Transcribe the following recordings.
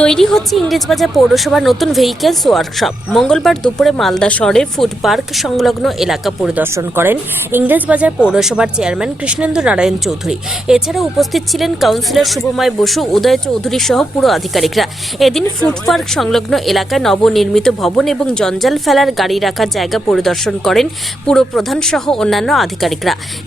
তৈরি হচ্ছে ইংরেজবাজার পৌরসভার নতুন ভেহিকেলস ওয়ার্কশপ মঙ্গলবার দুপুরে মালদা শহরে ফুড পার্ক সংলগ্ন এলাকা পরিদর্শন করেন ইংরেজবাজার পৌরসভার চেয়ারম্যান কৃষ্ণেন্দ্র নারায়ণ চৌধুরী। এছাড়া উপস্থিত ছিলেন কাউন্সিলর শুভময় বসু, উদয় চৌধুরী সহ পুরো আধিকারিকরা। এদিন ফুড পার্ক সংলগ্ন এলাকায় নবনির্মিত ভবন এবং জঞ্জাল ফেলার গাড়ি রাখার জায়গা পরিদর্শন করেন পুরো প্রধান সহ অন্যান্য আধিকারিকরা।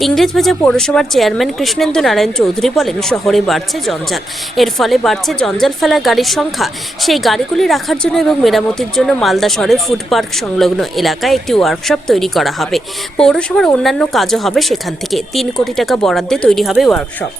ইংরেজবাজার পৌরসভার চেয়ারম্যান কৃষ্ণেন্দ্র নারায়ণ চৌধুরী বলেন, শহরে বাড়ছে জঞ্জাল। এর ফলে বাড়ছে জঞ্জাল ফেলার গাড়ির সংখ্যা। সেই গাড়িগুলি রাখার জন্য এবং মেরামতির জন্য মালদা শহরে ফুড পার্ক সংলগ্ন এলাকায় একটি ওয়ার্কশপ তৈরি করা হবে। পৌরসভার অন্যান্য কাজও হবে সেখান থেকে। তিন কোটি টাকা বরাদ্দে তৈরি হবে ওয়ার্কশপ।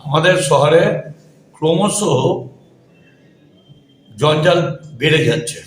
আমাদের শহরে ক্রমশ জঞ্জাল বেড়ে যাচ্ছে।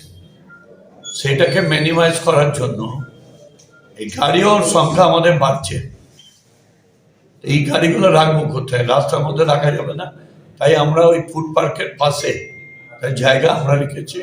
সেটাকে মিনিমাইজ করার জন্য এই গাড়িওর সংখ্যা আমাদের বাড়ছে। এই গাড়িগুলো রাখব কোথায়? রাস্তার মধ্যে রাখা যাবে না। তাই আমরা ওই ফুড পার্কের পাশে জায়গা আমরা রেখেছি।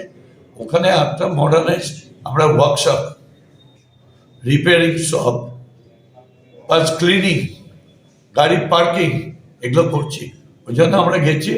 ওখানে একটা মডার্নাইজ আমরা workshop repairing shop plus cleaning গাড়ি পার্কিং এগুলো করছি। ওই জন্য আমরা গেছি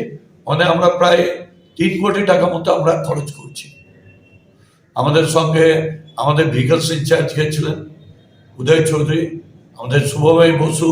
মানে আমরা প্রায় তিন কোটি টাকা মতো আমরা খরচ করছি। আমাদের সঙ্গে আমাদের ভেহিকলস ইনচার্জ গেছিলেন, উদয় চৌধুরী, আমাদের শুভভাই বসু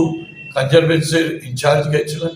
কনজারভেন্সের ইনচার্জ গেছিলেন।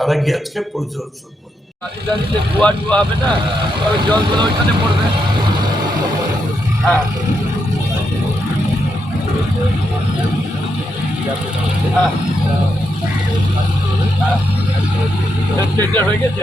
তারা গিয়ে আজকে পরিদর্শন ধোয়া হবে না জলগুলো ওইখানে পড়বে। হ্যাঁ। হ্যাঁ। হয়ে গেছে?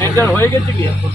হ্যাঁ গেছে কি? আমার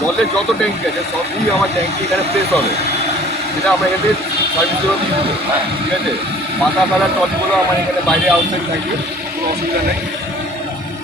জলের যত ট্যাঙ্কি আছে সবগুলি আমার ট্যাঙ্কি এখানে ফ্রেশ হবে। যেটা আমরা এখানে সার্ভিস করে দিয়ে দেবো হ্যাঁ ঠিক আছে? পাতা ফেলার টলিগুলো আমার এখানে বাইরে আউটসাইড থাকে, কোনো অসুবিধা নেই।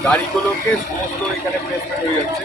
গাড়িগুলোকে সমস্ত এখানে প্লেসমেন্ট হয়ে যাচ্ছে।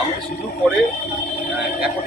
আমি শুধু পরে এখন